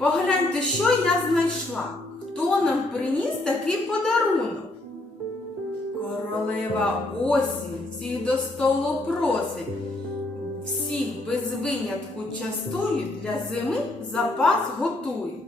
погляньте, що я знайшла. Хто нам приніс такий подарунок? Королева осінь всіх до столу просить. Всіх без винятку частує, для зими запас готує.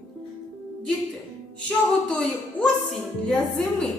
Діти, що готує осінь для зими?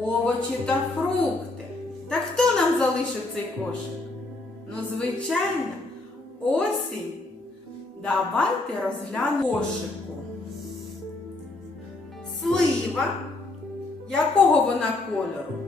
Овочі та фрукти. Та хто нам залишив цей кошик? Ну, звичайно, осінь. Давайте розглянемо кошику. Слива. Якого вона кольору?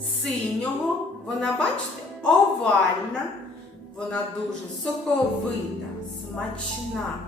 Синього. Вона, бачите, овальна. Вона дуже соковита, смачна.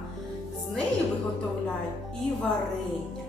З неї виготовляють і варення,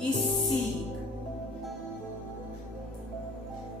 і сік.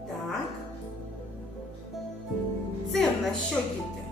Так. Це в нас що, діти?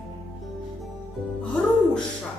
Груша.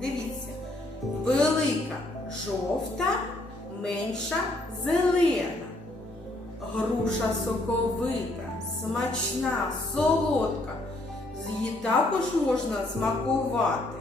Дивіться, велика жовта, менша зелена. Груша соковита, смачна, солодка. З її також можна смакувати.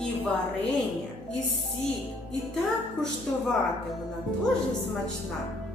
І варення, і сік, і так куштувати. Вона дуже смачна.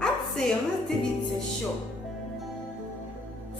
А це у нас дивіться що?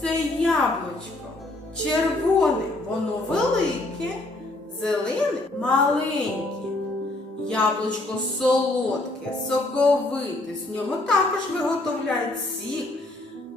Це яблучко. Червоне, воно велике, зелене маленьке. Яблучко солодке, соковите, з нього також виготовляють сік,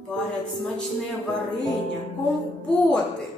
варять смачне варення, компоти.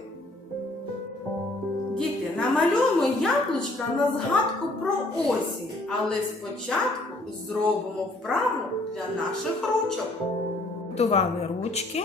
Діти, намалюємо яблучка на згадку про осінь, але спочатку зробимо вправу для наших ручок. Готували ручки.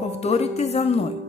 Повторюйте за мною.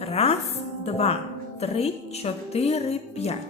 Раз, два, три, чотири, п'ять.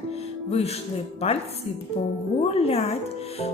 Вийшли пальці погулять.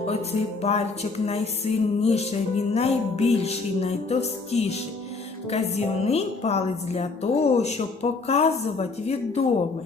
Оцей пальчик найсильніший, він найбільший, найтовстіший. Вказівний палець для того, щоб показувати відоме.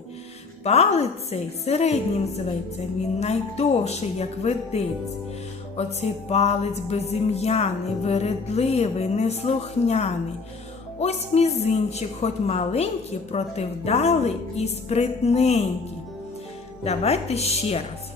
Палець цей середнім зветься, він найдовший, як ведеться. Оцей палець безім'яний, вередливий, неслухняний. Ось мізинчик, хоч маленький, проте вдалий і спритненький. Давайте ще раз.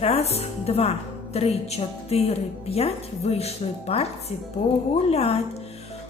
Раз, два, три, чотири, п'ять. Вийшли пальці погулять.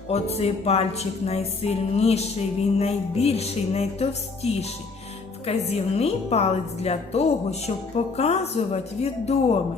Оцей пальчик найсильніший, він найбільший, найтовстіший. Вказівний палець для того, щоб показувати відоме.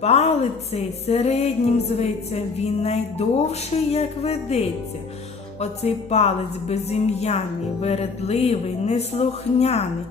Палець цей середнім зветься, він найдовший, як ведеться. Оцей палець безім'яний, вередливий, неслухняний.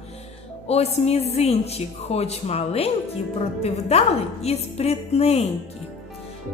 Ось мізинчик, хоч маленький, проте вдалий і спритненький.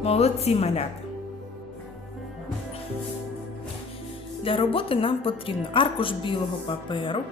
Молодці малята. Для роботи нам потрібно аркуш білого паперу,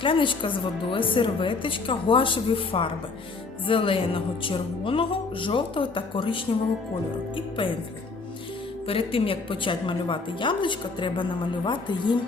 скляночка з водою, серветочка, гуашеві фарби зеленого, червоного, жовтого та коричневого кольору і пензлик. Перед тим, як почати малювати яблучко, треба намалювати їм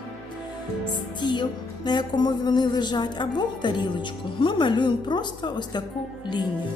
стіл, на якому вони лежать, або тарілочку. Ми малюємо просто ось таку лінію.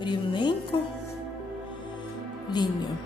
Рівненьку лінію.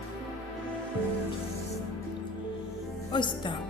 Ось так.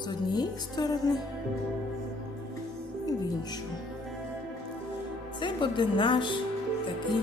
З однієї сторони і в іншу. Це буде наш такий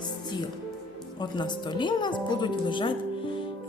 стіл. От на столі в нас будуть лежати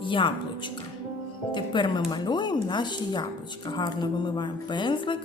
яблучка. Тепер ми малюємо наші яблучка. Гарно вимиваємо пензлик.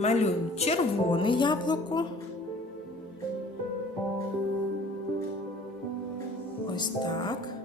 Малюємо червоне яблуко. Ось так.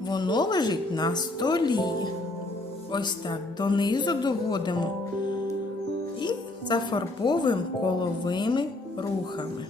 Воно лежить на столі. Ось так донизу доводимо і зафарбовуємо коловими рухами.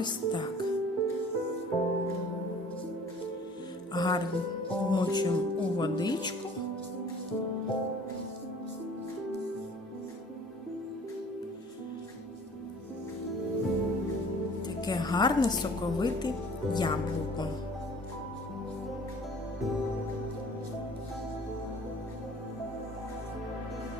Ось так. Гарно вмочуємо у водичку. Таке гарне соковите яблуко.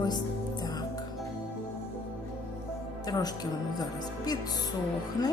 Ось так. Трошки воно зараз підсохне.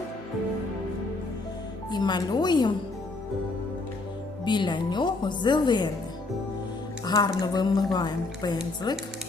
І малюємо біля нього зелене. Гарно вимиваємо пензлик.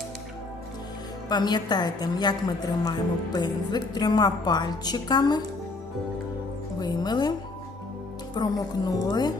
Пам'ятаєте, як ми тримаємо пензлик трьома пальчиками. Вимили, промокнули.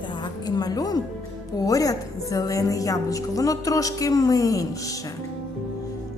Так, і малюємо поряд зелене яблучко. Воно трошки менше.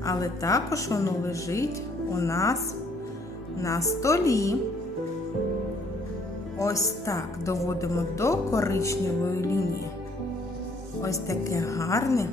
Але також воно лежить у нас на столі. Ось так доводимо до коричневої лінії. Ось таке гарне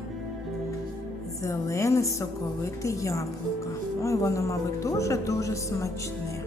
зелене соковите яблуко. Ой, воно, мабуть, дуже-дуже смачне.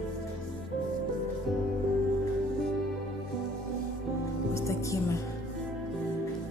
Ось такими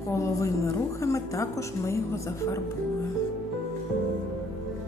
коловими рухами також ми його зафарбуємо.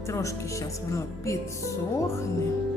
Трошки зараз воно підсохне.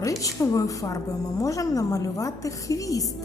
Коричневою фарбою ми можемо намалювати хвіст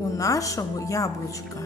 у нашого яблучка.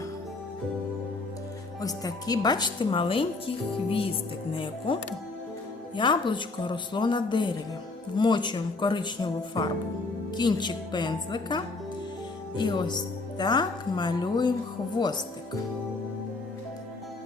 Ось такий, бачите, маленький хвістик, на якому яблучко росло на дереві. Вмочуємо коричневу фарбу, кінчик пензлика і ось так малюємо хвостик.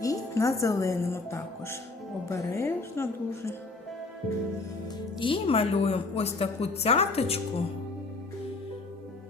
І на зеленому також. Обережно дуже. І малюємо ось таку цяточку.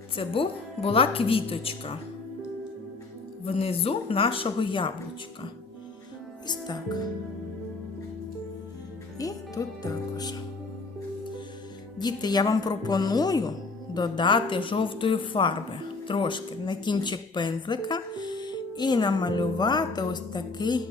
Це була квіточка внизу нашого яблучка. Ось так. І тут також. Діти, я вам пропоную додати жовтої фарби трошки на кінчик пензлика і намалювати ось такий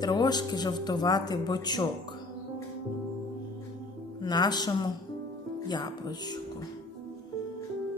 трошки жовтуватий бочок нашому яблучку.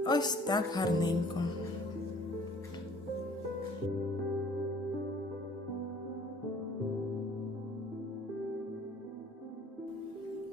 Ось так гарненько.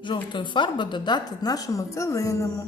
Жовтої фарби додати нашому зеленому.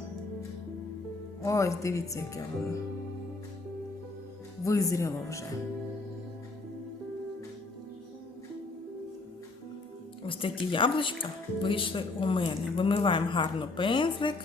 Ось, дивіться, яке воно визріло вже. Ось такі яблучка вийшли у мене. Вимиваємо гарно пензлик,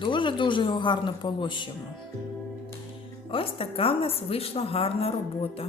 дуже-дуже його гарно полощимо. Ось така в нас вийшла гарна робота.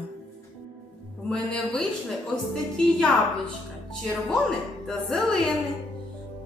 У мене вийшли ось такі яблучка, червоне та зелене.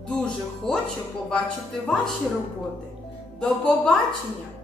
Дуже хочу побачити ваші роботи. До побачення!